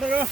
เลยเด้อ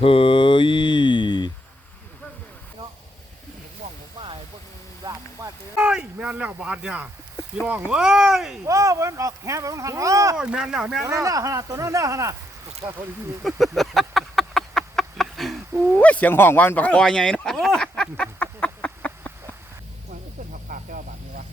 เฮ้ยเฮ้ยแม่นแล้วบาดเนี่ยพี่น้องเอ้ยโอ้มันออกแฮไปมันหันโอ้โอ้ยแม่นแล้วแม่นตัวแล้นั้นวน่ะขนาดตัวนั้นน่ะขนาด อุ้ยเสียงห้องว่ามันปากคอยไงเนาะมันก็เป็นหักปากแก้วบาดนี่วะ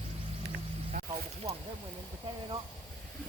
เขาบุกม่วงแค่มือนึงไปใช่เลยเนาะ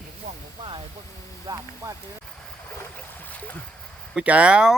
บุกม่วงบุกมาไอ้พวกลาบมาเจอผู้แจ๋ว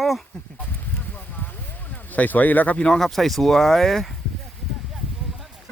ใส่สวยอีกแล้วครับพี่น้องครับใส่สวย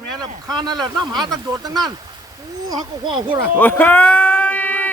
แม่นแล้วข้านั่นแหละน้ำหาตั้งโดดตั้งนั้นโอ้ฮักก็ว่าพูดอะเฮ้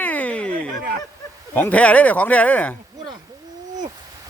ย ของแท้เด้เนี่ยของแท้เด้เนี่ยพูดอะโอ้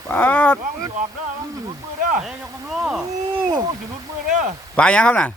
ปลาดวางออกเด้อวางหลุดมือเด้อเฮ้ยยกมือโน่โหโอ้ยหลุดมือเด้อปลายังครับน่ะ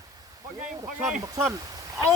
บ่ใหญ่บ่ซ่ใหอญ่นบักซ่อนเอา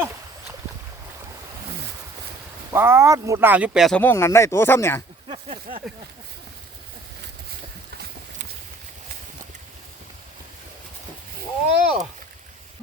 ปลาดมุดน้ำอยู่แปดชั่วโมงนั่นได้ตัวซ้ำเนี่ยโอ้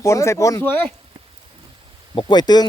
ปนใส่ปนสวยบอกกล้วยตึง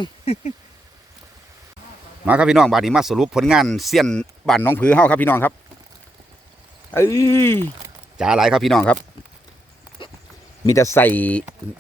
มาครับพี่น้องบาดนี้มาสรุปผลงานเสี้ยนบ้านน้องผือเฮาครับพี่น้องครับเอ้ยจ๋าหลายครับพี่น้องครับ มีแต่ใส่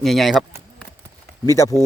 ใหญ่ๆครับ มีแต่ภู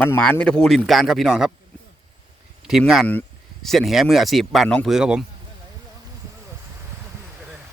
มันหมานมีแต่ภูลินการครับพี่น้องครับ ทีมงานเสี้ยนแหมืออาชีพบ้านน้องผือครับผม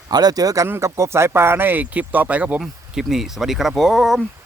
เอาแล้วเจอกันกับกบสายปลาในคลิปต่อไปครับผม คลิปนี้สวัสดีครับผม